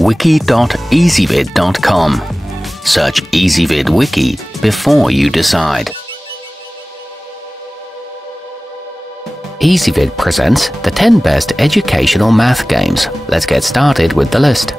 wiki.ezvid.com. Search Ezvid Wiki before you decide. Ezvid presents the 10 best educational math games. Let's get started with the list.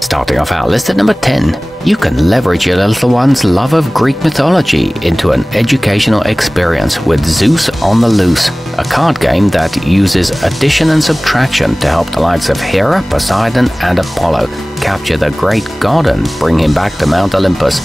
Starting off our list at number 10, you can leverage your little one's love of Greek mythology into an educational experience with Zeus on the Loose, a card game that uses addition and subtraction to help the likes of Hera, Poseidon, and Apollo capture the great god and bring him back to Mount Olympus.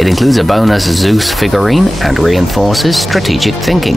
It includes a bonus Zeus figurine and reinforces strategic thinking.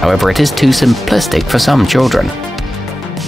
However, it is too simplistic for some children.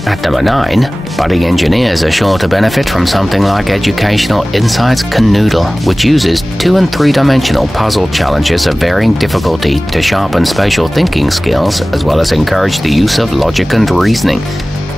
At number 9, budding engineers are sure to benefit from something like Educational Insights Kanoodle, which uses two and three dimensional puzzle challenges of varying difficulty to sharpen spatial thinking skills as well as encourage the use of logic and reasoning.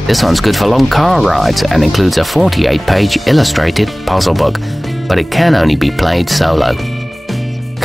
This one's good for long car rides and includes a 48 page illustrated puzzle book, but it can only be played solo.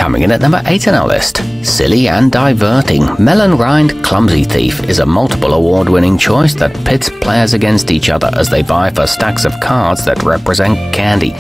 Coming in at number 8 on our list, Silly and Diverting, Melon Rind Clumsy Thief is a multiple award winning choice that pits players against each other as they vie for stacks of cards that represent candy.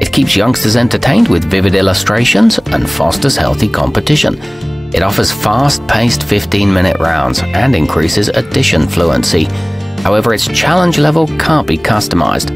It keeps youngsters entertained with vivid illustrations and fosters healthy competition. It offers fast paced 15 minute rounds and increases addition fluency. However, its challenge level can't be customized.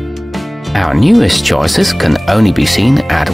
Our newest choices can only be seen at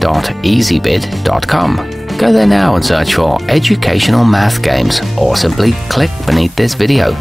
wiki.ezvid.com. Go there now and search for educational math games or simply click beneath this video.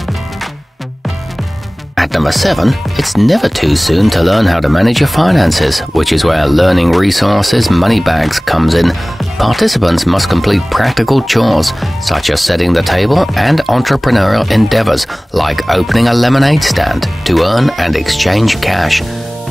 At number 7, it's never too soon to learn how to manage your finances, which is where Learning Resources Money Bags comes in. Participants must complete practical chores, such as setting the table and entrepreneurial endeavors, like opening a lemonade stand, to earn and exchange cash.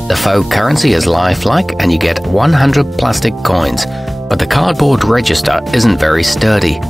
The faux currency is lifelike and you get 100 plastic coins, but the cardboard register isn't very sturdy.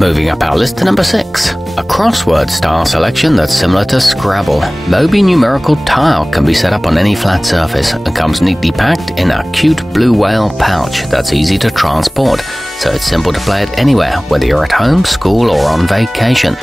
Moving up our list to number 6, a crossword style selection that's similar to Scrabble. Mobi numerical tile can be set up on any flat surface and comes neatly packed in a cute blue whale pouch that's easy to transport, so it's simple to play it anywhere, whether you're at home, school, or on vacation.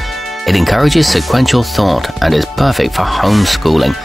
It encourages sequential thought and is perfect for homeschooling.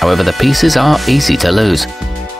However, the pieces are easy to lose.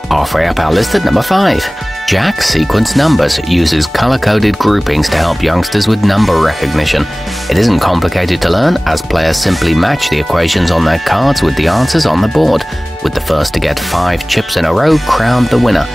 Halfway up our list at number 5. Jax Sequence Numbers uses color-coded groupings to help youngsters with number recognition. It isn't complicated to learn as players simply match the equations on their cards with the answers on the board, with the first to get five chips in a row crowned the winner.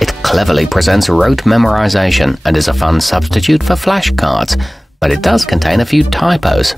It cleverly presents rote memorization and is a fun substitute for flashcards, but it does contain a few typos.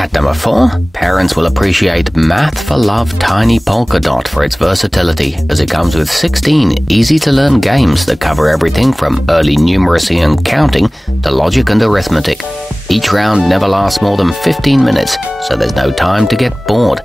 At number 4, parents will appreciate Math for Love Tiny Polka Dot for its versatility, as it comes with 16 easy to learn games that cover everything from early numeracy and counting to logic and arithmetic. Each round never lasts more than 15 minutes, so there's no time to get bored.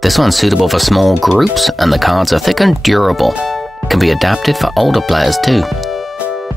This one's suitable for small groups, and the cards are thick and durable. It can be adapted for older players too.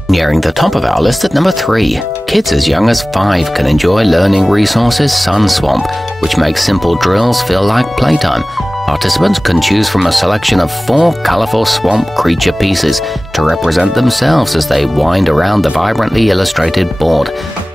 Nearing the top of our list at number 3, kids as young as 5 can enjoy learning resources Sum Swamp, which makes simple drills feel like playtime. Participants can choose from a selection of four colorful swamp creature pieces to represent themselves as they wind around the vibrantly illustrated board.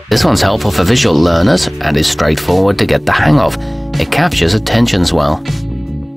This one's helpful for visual learners and is straightforward to get the hang of. It captures attentions well.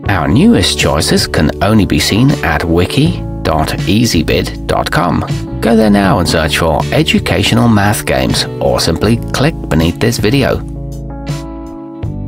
Our newest choices can only be seen at wiki.ezvid.com. Go there now and search for educational math games or simply click beneath this video.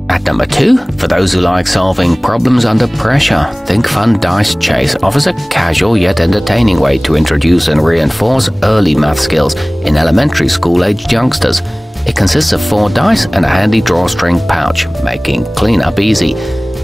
At number 2, for those who like solving problems under pressure, ThinkFun Dice Chase offers a casual yet entertaining way to introduce and reinforce early math skills in elementary school-aged youngsters. It consists of four dice and a handy drawstring pouch, making cleanup easy.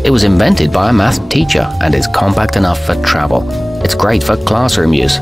It was invented by a math teacher and is compact enough for travel. It's great for classroom use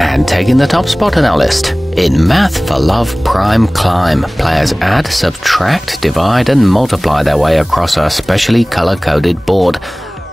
and taking the top spot on our list. In Math for Love Prime Climb, players add, subtract, divide, and multiply their way across a specially color coded board.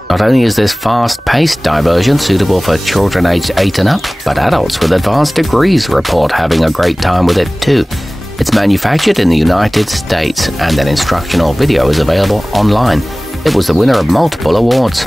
Not only is this fast paced diversion suitable for children aged 8 and up, but adults with advanced degrees report having a great time with it too. It's manufactured in the United States, and an instructional video is available online. It was the winner of multiple awards.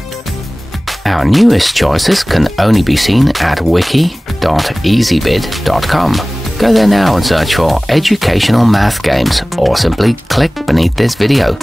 Our newest choices can only be seen at wiki.ezvid.com. Go there now and search for educational math games or simply click beneath this video.